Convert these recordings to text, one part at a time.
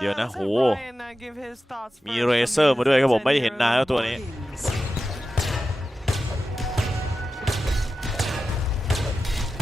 เดี๋ยวนะโหมีเรเซอร์มาด้วยครับผมไม่ได้เห็นนานแล้วตัวนี้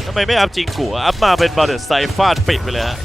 ทำไมไม่อัพจริงกูอะอัพมาเป็นบอลเดอร์ไซฟาดปิดไปเลยฮะ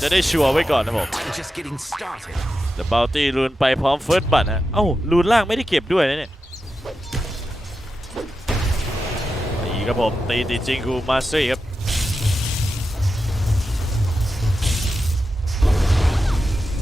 จะได้ชัวร์ไว้ก่อนนะผม I'm just getting started. แต่บ o ลตี้ลูนไปพร้อมเฟิร์สบัตฮะเอ้าลูนล่างไม่ได้เก็บด้วยนะเนี่ยตีครับผมตีติดจริงกูมาสซี่ครับ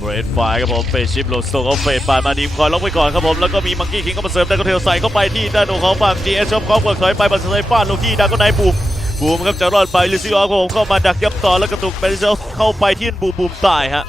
เรดไฟครับผมเฟชิปโลสโตกเอาเฟดปาดมาดีมคอยล็อกไว้ก่อนครับผมแล้วก็มีมังกี้คิงเข้ามาเสริมแต่ก็เทลใส่เข้าไปที่ด้านของฝั่งดีเอชอปคอมกดถอยไปบันไซฟาดลูกี้ดักก็นายบูมบูมครับจะรอดไปลิซิออครับผมเข้ามาดักยับต่อแล้วกระตุกเบนเซลเข้าไปที่บูมบูมตายฮะ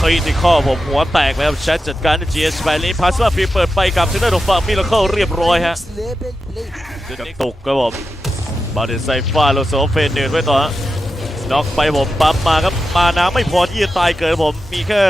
คริติคอผมหัวแตกเลยครับแชทจัดการจีเอสไปนี้พาสมาฟรีเปิดไปกับทางด้านของฝั่งมิลเคิลเรียบร้อยฮะกระตุกครับผมบาเดนไซฟาโลโซเฟนเนิร์ดไว้ต่อฮะน็อกไปผมปั๊มมาครับ มาน้ำไม่พอที่จะตายเกินผม มีแค่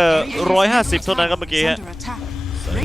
150 เท่านั้นครับเมื่อกี้ฮะ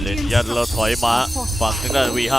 เล่นยันเราถอยมาฝั่งทางด้าน V5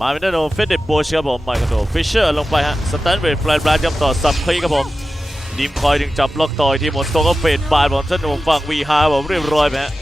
มาเป็นด้านโนเฟดเดตโบชครับผมไมค์กโตฟิชเชอร์ลงไปฮะสแตนเวทแฟลนบลาจับต่อซับคลีครับผมดีมคอยดึงจับล็อกต่อยที่หมดตัวก็เฟดบาดผมท่านผมฝั่ง V5 ผมเรียบร้อยไปฮะ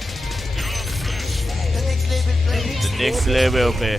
The next level play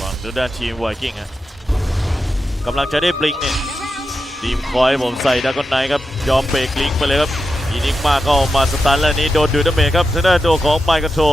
ฝั่งทางด้านทีมไวกิ้งฮะกำลังจะได้บลิงเนี่ย ดีมคอยผมใส่ดากอนไนครับยอมเบรกลิงก์ไปเลยครับอีนิกมาก็มาสตันแล้วนี้โดนดูดเมครับทางด้านตัวของไมค์คอนโทร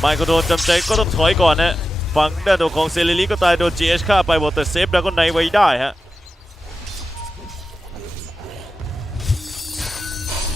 ไมค์คอนโทรจำใจก็ต้องถอยก่อนนะฝั่งด้านตัวของเซเลรีก็ตายโดน GH ฆ่าไปหมดแต่เซฟดากอนไนไว้ได้ฮะ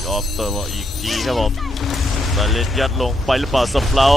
ยอมเติมอีกทีครับผมแต่เล่นยัดลงไปหรือเปล่าสเปลา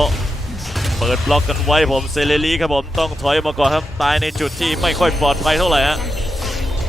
เปิดบล็อกกันไว้ผมเซเลรีครับผมต้องถอยมาก่อนครับตายในจุดที่ไม่ค่อยปลอดภัยเท่าไหร่ฮะ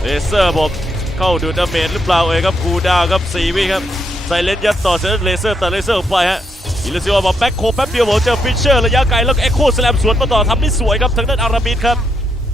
เลเซอร์ผมเข้าดูดาเมจหรือเปล่าเอ่ยครับคูดาวครับ4วิครับไซเลนยัดต่อเซเลเซอร์ตัดเลเซอร์ออกไปฮะอิลูซิโอมาแบ็คโคแป๊บเดียวผมเจอฟิชเชอร์ระยะไกลแล้วเอ็กโคสแลมสวนมาต่อทำได้สวยครับทางด้านอาราบินครับ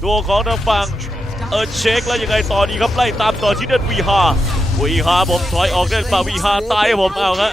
ตัวของทางฝั่งเออเช็คแล้วยังไงต่อดีครับไล่ตามต่อที่เดินวีฮาวีฮาผมถอยออกเดินฝ่าวีฮาตายครับผมเอาครับ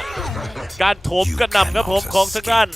การโถมกระหน่ำครับผมของทางด้าน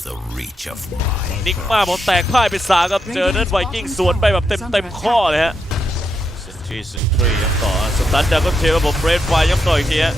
นิกมาผมแตกพ่ายไปสาครับเจอนั้นไวกิ้งสวนไปแบบเต็มเต็มข้อเลยฮะ เซนทรีเซนทรียังต่อสตันดาก็เทครับผมเบรดไฟยังต่ออีกทีฮะ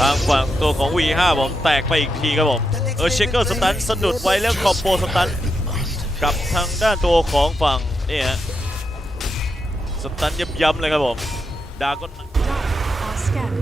ทางฝั่งตัวของ V5 ผมแตกไปอีกทีครับผมเออเชคเกอร์สตันสะดุดไว้แล้วคอมโบสตันกับทางด้านตัวของฝั่งนี่ฮะสตันย้ำๆเลยครับผมดาก็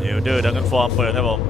เอลเดอร์ดากันฟอร์มเปิดครับผม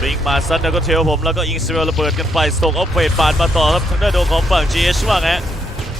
บิงมาซันแล้วก็เทลผมแล้วก็อิงสเวลระเบิดกันไปสโตกออฟเฟดปาดมาต่อครับทางด้านโดนของฝั่ง GH ว่าไง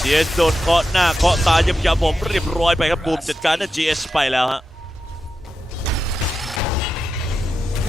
GH โดนเคาะหน้าเคาะตาย่ำยำผมเรียบร้อยไปครับบูมจัดการด้าน GH ไปแล้วฮะ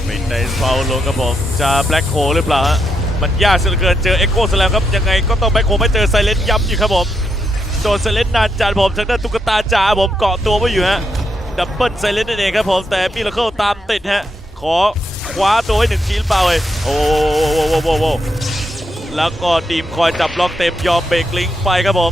เป็นในฟาลงครับผมจะแบล็คโฮหรือเปล่าฮะมันยากเหลือเกินเจอเอ็กโกสแลมครับยังไงก็ต้องแบล็คโฮไม่เจอไซเลนย้ำอยู่ครับผมโดนไซเลนนานจัดผมทางด้านตุ๊กตาจ๋าผมเกาะตัวไว้อยู่ฮะดับเบิลไซเลนนั่นเองครับผมแต่มิราเคิลตามติดฮะขอคว้าตัวไว้หนึ่งทีหรือเปล่าเว้ยโอ้โหโอ้โหโอ้โห แล้วก็ดีมคอยจับล็อกเต็มยอมเบรกลิงไปครับผม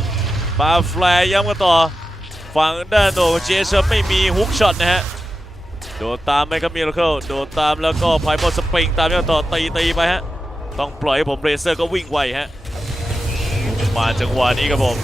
มาแฟร์ย้ำกันต่อ ฝั่งด้านโดนเจสไม่มีฮุกช็อตนะฮะ โดนตามไหมครับมิราเคิลโดนตามแล้วก็ไพบอลสปริงตามย้ำต่อตีตีไปฮะ ต้องปล่อยให้ผมเรเซอร์ก็วิ่งไวฮะ มาจังหวะนี้ครับผม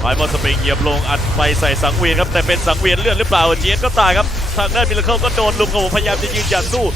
ไพบอลสปริงเหยียบลงอัดไปใส่สังเวียนครับแต่เป็นสังเวียนเลือดหรือเปล่าเจสก็ตายครับทางด้านมิราเคิลก็โดนลุมครับผมพยายามจะยืนหยัดสู้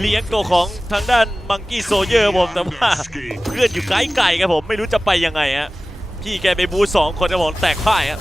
เลี้ยงตัวของทางด้านมังกี้โซเยอร์ผมแต่ว่าเพื่อนอยู่ไกลไก่ครับผมไม่รู้จะไปยังไงฮะพี่แกไปบูสองคนครับผมแตกพ่ายครับ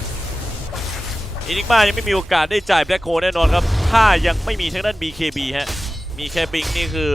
อินิกมายังไม่มีโอกาสได้จ่ายแบล็คโคแน่นอนครับถ้ายังไม่มีทางด้าน BKB ฮะมีแค่บิงนี่คือ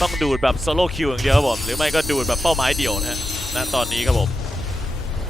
ต้องดูดแบบโซโล่คิวอย่างเดียวครับผมหรือไม่ก็ดูดแบบเป้าหมายเดี่ยวนะฮะณตอนนี้ครับผม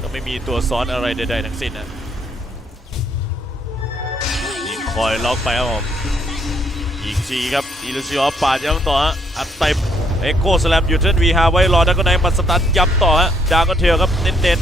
ก็ไม่มีตัวซ้อนอะไรใดๆทั้งสิ้นนะนี่คอยล็อกไปครับผม อีกทีครับอิลูซิออฟปาดย้ำต่อฮะอัดเต็มเอ็กโคสแลมอยู่เทิร์นวีฮาไว้รอดักก็ไนมาสตันย้ำต่อฮะดาก็เทลครับเน้นเน้น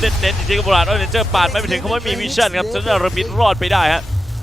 เน้นเน้นจริงๆกับบราดออเรนเจอร์ปาดไม่ไปถึงเขาไม่มีวิชั่นครับจนได้ระมิดรอดไปได้ฮะ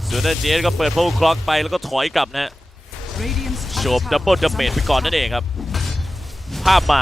ส่วนด้านเจสก็เปิดโพลคล็อกไปแล้วก็ถอยกลับนะฮะโฉบดับเบิลดัมเมจไปก่อนนั่นเองครับ ภาพมา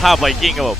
ภาพไวกิ้งครับผม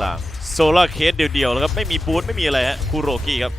หลังๆโซล่าเคสเดียวๆแล้วครับไม่มีบูทไม่มีอะไรฮะคูโรกิครับ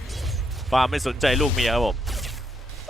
ฟาร์มไม่สนใจลูกเมียครับผม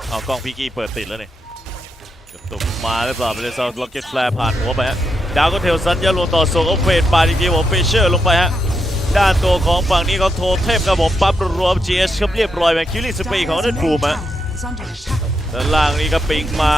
เอากล้องพี่กี้เปิดติดแล้วนี่กระตุกมาหรือเปล่าไปเลยซาวล็อกเก็ตแฟร์ผ่านหัวไปฮะ ดาวก็เทลซันยาโลต่อส่งเอาเฟดปาดีกทีผมเฟเชอร์ลงไปฮะ ด้านตัวของฝั่งนี้เขาโทรเทพครับผมปั๊บรัวๆ GS ครับเรียบร้อยไปคิวลี่สปย์ของนั่นบูมฮะด้านล่างนี้ก็ปิงมา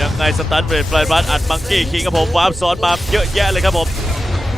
ยังไงสตันเบรดไฟบัสอัดมังกี้คิงครับผมวาร์ปซ้อนมาเยอะแยะเลยครับผม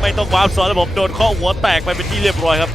ไม่ต้องวาร์ปซ้อนแล้วผมโดนข้อหัวแตกไปเป็นที่เรียบร้อยครับ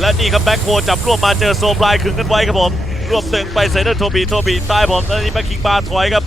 และนี่ครับแบ็คโคจับรวบมาเจอโซบลายขึงกันไว้ครับผม รวบตึงไปไซเดอร์โทบีโทบีใต้ผมแล้วนี่แบ็คคิงบาร์ถอยครับ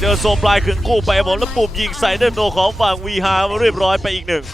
เจอโซบลายขึงคู่ไปครับผมแล้วปุ่มยิงไซเดอร์โนของฝั่งวีฮามาเรียบร้อยไปอีกหนึ่ง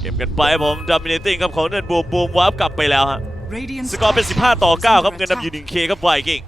เก็บกันไปครับผมดัมมิเนติ้งครับของเนินบูมบูมวาร์ปกลับไปแล้วฮะ Radiant's สกอร์เป็น top tower 15 ต่อ is 9 under ครับเงินนำอยู่ attack. 1K ครับไวกิ้ง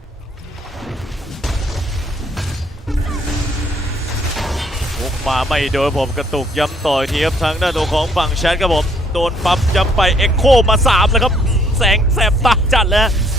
บุกมาไม่โดนผมกระตุกย้ำต่ออีกทีครับทางด้านของฝั่งแชทครับผม โดนปั๊บย้ำไปเอ็กโคมา3เลยครับแสงแสบตาจัดเล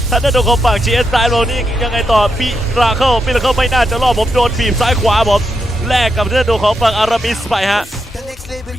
ยฮะทางด้านของฝั่ง GS สไตล์โรนี่ยังไงต่อปีราเข้าปีราเข้าไม่น่าจะรอดผมโดนบีบซ้ายขวาผมแลกกับทางด้านของฝั่งอารามิสไปฮะ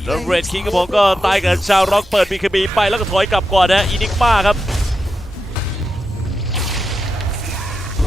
แล้วเรดคิงกับผมก็ตายกับชาวร็อกเปิด BKB ไปแล้วก็ถอยกลับก่อนนะอินิกมาครับ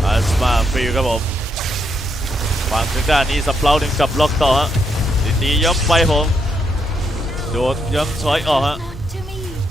อัสมาฟิลครับผมฝั่งทางด้านนี้สับเปลาหนึ่งจับล็อกต่อฮะดินดีย้ำไปผมโดดย้ำถอยออกฮะ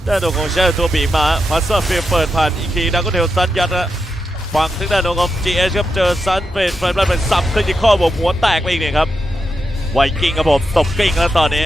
ด้านตรงของเชลตัวบีมาพัสเซอร์ฟิลเปิดผ่านอีกทีดักก็เทลซันยัดฮะฝั่งทางด้านของ GS ครับเจอซันเป็นเฟิร์นเป็นสับขึ้นที่ข้อผมหัวแตกไปอีกหนึ่งครับไวกิ้งครับผมตบกิ้งแล้วตอนนี้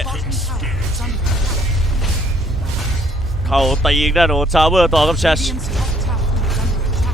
เข้าตีอีกด้านของชาวเวอร์ต่อครับแชช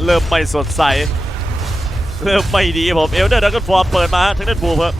เริ่มไม่สดใส เริ่มไม่ดีผมเอลเดอร์ดักก็ฟอร์มเปิดมาทางด้านบูมครับ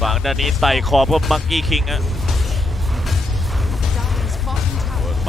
ฝั่งด้านนี้ไต่ขอบกับมังกี้คิงฮะ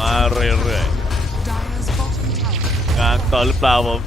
มาเรื่อยๆงานต่อหรือเปล่าผม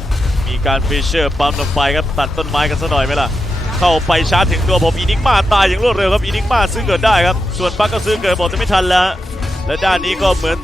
มีการฟิชเชอร์ปั๊มลงไปครับตัดต้นไม้กันซะหน่อยไหมล่ะ เข้าไปชาร์จถึงตัวผมอีนิกมาตายอย่างรวดเร็วครับอีนิกมาซื้อเกิดได้ครับ ส่วนปักก็ซื้อเกิดบอกจะไม่ทันแล้ว และด้านนี้ก็เหมือน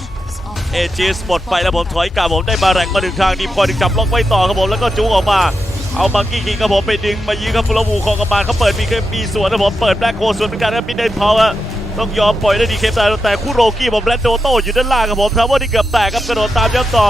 เอจีสหมดไปแล้วผมถอยกลับผมได้มาแรงมาดึงทางดีพอดึงจับล็อกไว้ต่อครับผมแล้วก็จูงออกมาเอามังกี้คิงครับผมไปดึงมายิงครับฟุลวูของกำมานเขาเปิดมีเคมีสวนนะผมเปิดแบล็คโคสวนเหมือนกันครับมินเดนพาวอะ ต้องยอมปล่อยได้ดีเคมตายแต่คู่โรกี้ผมแลนโดโต้อยู่ด้านล่างครับผมทาวเวอร์ที่เกือบแตกครับกระโดดตามย้ำต่อ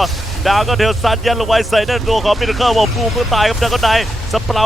ดาวก็เทลซันยันลงไว้ใส่ด้านตัวของมิดเคิลผมปูเพื่อตายครับดาวก็ไนสเปรา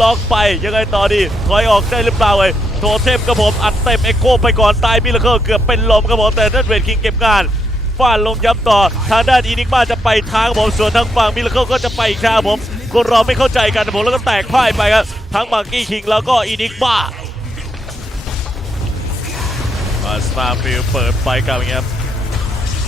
ล็อกไปยังไงต่อดีถอยออกได้หรือเปล่าเว้ยโทเทมครับผมอัดเต็มเอ็กโคไปก่อนตายมิดเคิลเกือบเป็นลมครับผมแต่ด้านเวทคิงเก็บงานฟาดลงย้ำต่อ ทางด้านอีนิกมาจะไปทางผมส่วนทางฝั่งมิลเคิลก็จะไปอีกทางผมคนเราไม่เข้าใจกันผมแล้วก็แตกพ่ายไปครับทั้งมังกี้คิงแล้วก็อีนิกมา สมาร์ฟิลเปิดไปกับอย่างเงี้ยครับ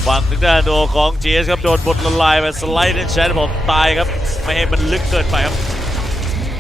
ฝั่งทางด้านโดของ GS ครับโดนบดละลายไปสไลด์เดนแชนผมตายครับ ไม่ให้มันลึกเกินไปครับ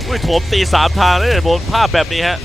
อุ้ยโถมตีสามทางเลยเนี่ยผมภาพแบบนี้ฮะ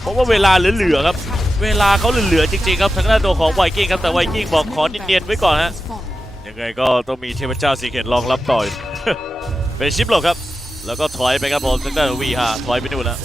เพราะว่าเวลาเหลือๆครับ เวลาเขาเหลือๆจริงๆครับทางด้านตัวของไวกิ้งครับแต่ไวกิ้งบอกขอเนียนๆไว้ก่อนฮะยังไงก็ต้องมีเทพเจ้าสีเขตรองรับต่อยเป็นชิปหลบครับ แล้วก็ถอยไปครับผมทางด้านวีฮาถอยไปนู่นแล้ว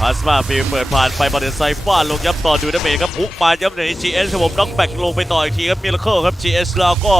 พาสมาฟิลเปิดผ่านไปบอลเดนไซฟาดลงยับต่อดูดาเมจครับพุกมาย้ำใน GS ครับผมน็อกแบกลงไปต่ออีกทีครับมิลเคิลครับ GS แล้วก็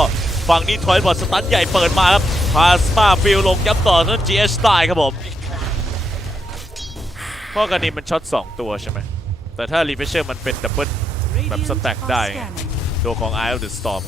ฝั่งนี้ถอยบอลสตันใหญ่เปิดมาครับพาสมาฟิลลงยับต่อท่าน GS ตายครับผมเพราะกันนี้มันช็อต2 ตัวใช่ไหมแต่ถ้ารีเฟชเชอร์มันเป็นดับเบิล Radiant stack are dying. scanning. ตัวของ Eye of the Storm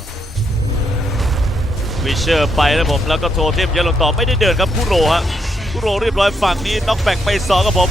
วิเชอร์ไปแล้วผมแล้วก็โทเทมยันลงต่อไม่ได้เดินครับผู้โรฮะผู้โรเรียบร้อยฝั่งนี้น็อกแบกไปสอครับผม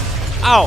อ้าว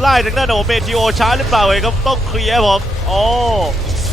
ไล่ทางด้านของเมทิโอช้าหรือเปล่าเอ้ยครับต้องเคลียร์ผมโอ้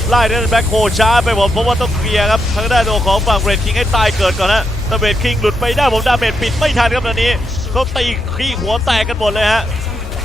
ไล่ทางด้านแบ็คโฮช้าไปผมเพราะว่าต้องเคลียร์ครับทางด้านตัวของฝั่งเรดคิงให้ตายเกิดก่อนฮะแต่เรดคิงหลุดไปได้ผมดาเมจปิดไม่ทันครับตอนนี้เขาตีขี้หัวแตกกันหมดเลยฮะ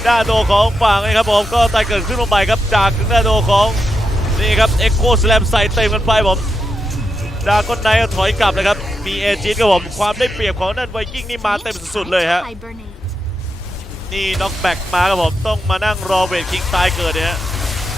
ด้านตัวของฝั่งนี้ครับผมก็ตายเกิดขึ้นลงไปครับจากทางด้านตัวของนี่ครับเอ็กโคสแลมใส่เต็มกันไปผมดากอนไนท์ก็ถอยกลับนะครับมีเอจิตครับผมความได้เปรียบของนั่นไวกิ้งนี่มาเต็มสุดเลยฮะ นี่น็อกแบกมาครับผมต้องมานั่งรอเวทคิงตายเกิดเนี่ย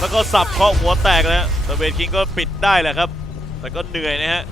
แล้วก็สับเคาะหัวแตกเลยฮะแต่เวทคิงก็ปิดได้แหละครับ แต่ก็เหนื่อยนะฮะ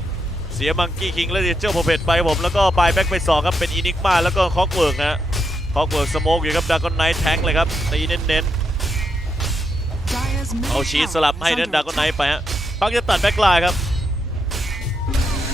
เสียมังกี้คิงและเจ้าโพเพตไปผมแล้วก็บายแบ็กไปสอครับเป็นอินิกมาแล้วก็คอกเวิร์กนะฮะคอกเวิร์กสโมกอยู่ครับดากอนไนท์แทงเลยครับตีเน้นๆเอาชีสสลับให้ under นั่นดากอนไนท์ไปฮะปักจะตัดแบ็กไลน์ครับ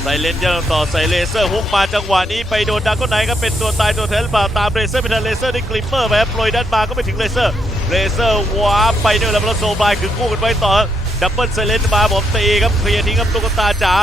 ใส่เลนเจอร์ต่อใส่เลเซอร์ฮุกมาจังหวะนี้ไปโดนดากอนไนท์ครับเป็นตัวตายตัวแทนหรือเปล่าตามเลเซอร์เป็นทันเลเซอร์ได้กลิปเปอร์ไปครับโปรยด้านมาก็ไปถึงเลเซอร์เลเซอร์ว้าไปเนี่ยแล้วโซบายคือคู่กันไว้ต่อดับเบิลไซเลนมาผมตีครับเคลียร์ทิ้งครับตุ๊กตาจ๋า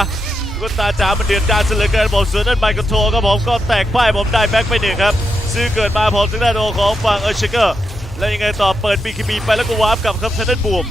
ตุ๊กตาจ๋ามันเดือดดาลเสลือเกินผมส่วนนั้นไมค์คอนโทรครับผมก็แตกพ่ายผมได้แบ็กไปหนึ่งครับซื้อเกิดมาผมถึงได้โดนของฝั่งเออร์เชเกอร์แล้วยังไงต่อเปิดบีคีบีไปแล้วก็วาร์ปกลับครับทันเดนบูม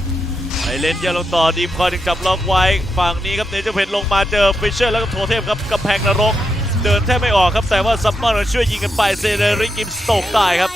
ไอเลนยาลงต่อดีมคอยถึงจับล็อกไว้ฝั่งนี้ครับเนเจอร์เพนลงมาเจอฟิชเชอร์แล้วก็โทเทมครับกำแพงนรก เดินแทบไม่ออกครับแต่ว่าซัมมอนมาช่วยยิงกันไปเซเดริกิมสโตกตายครับ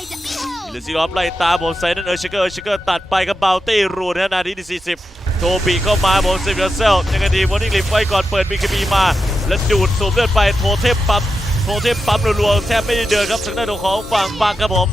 อิลซิลอฟไล่ตามผมไซนันเออร์ชิเกอร์เออร์ชิเกอร์ตัดไปครับบาวตี้รูนนะนาทีที่ 40 โทบีเข้ามาผมเซฟเซลยังไงดีวอร์นิ่งลิฟไว้ก่อนเปิดบีคบีมา แล้วดูดสูบเลือดไปโทเทมปั๊มโทเทมปั๊มรัวๆแทบไม่ได้เดินครับทางด้านของฝั่งปังครับผม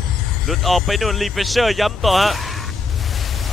หลุดออกไปนู่นรีเฟชเชอร์ย้ำต่อฮะ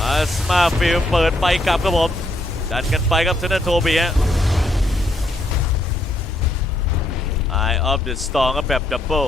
อาสมาฟิลเปิดไปกลับครับผม ดันกันไปครับเซนเตอร์โทบีฮะ Eye of the Storm ครับแบบดับเบิล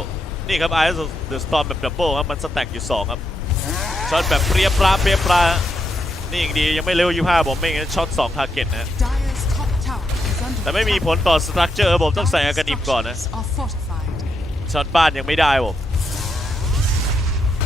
นี่ครับ Eye of the Storm แบบดับเบิลครับมันสแต็กอยู่ 2 ครับช็อตแบบเปรียบปราเปรียบปรานี่ยังดียังไม่เร็ว25ผมไม่งั้นช็อต2ทาร์เก็ตนะแต่ไม่มีผลต่อสตรัคเจอร์ผมต้องใส่อากานิมก่อนนะช็อตบ้านยังไม่ได้ผม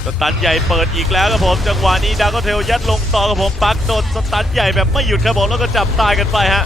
สตันใหญ่เปิดอีกแล้วครับผมจังหวะนี้ดาวก็เทลยัดลงต่อกับผมปักโดนสตันใหญ่แบบไม่หยุดครับผมแล้วก็จับตายกันไปฮะ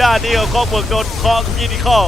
ด้านนี้ก็ข้อเมืองโดนเคอคลินิคอล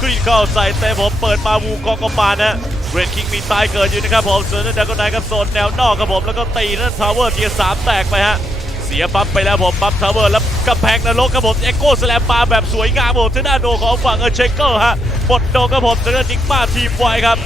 คลินิคอลใส่แต่ผมเปิดมาวูกองกมานะเรนคิงมีตายเกิดอยู่นะครับผมส่วนนั้นดาวก็ไนกับโซนแนวนอกครับผมแล้วก็ตีนั่นทาวเวอร์เทียสามแตกไปฮะเสียบัฟไปแล้วผมบัฟทาวเวอร์แล้วกำแพงนรกครับผมเอ็กโก้สแลมปาแบบสวยงามผมทางด้านโดของฝั่งเอเชเกอร์ฮะหมดโดครับผมทางด้านจิงป้าทีมไวครับ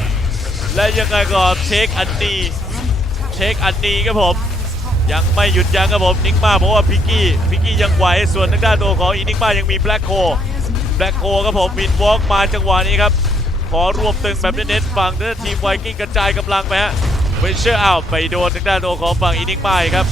และยังไงก็เช็คอันนี้ เช็คอันนี้ครับผม ยังไม่หยุดยั้งครับผมนิกมาเพราะว่าพิกกี้พิกกี้ยังไหวส่วนทางด้านตัวของอีนิกมายังมีแบล็คโคแบล็คโคครับผมวินวอล์กมาจังหวะนี้ครับขอรวบตึงแบบเน้นๆฝั่งเด้อทีมไวกิ้งกระจายกำลังไปฮะเวนเชอร์เอาไปโดนทางด้านตัวของฝั่งอีนิกมาครับ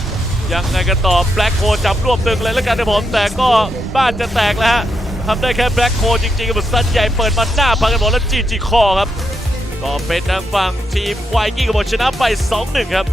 ยังไงกันต่อแบล็คโคจับรวบตึงเลยแล้วกันนะผมแต่ก็บ้านจะแตกแล้วฮะทำได้แค่แบล็คโคจริงๆกับสันใหญ่เปิดมาหน้าพังกันหมดแล้วจีจีคอครับ ก็เป็นทางฝั่งทีมไวกิ้งกับผมชนะไป 2-1 ครับ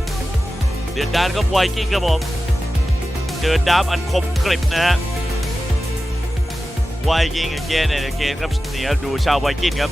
เดือดดานครับไวกิ้งครับผมเจอดาบอันคมกริบนะฮะไวกิ้งเกนเนเกนครับนี่ครับดูชาวไวกิ้งครับ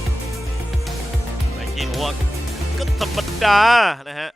ไวกิ้งว่าก็ธรรมดานะฮะ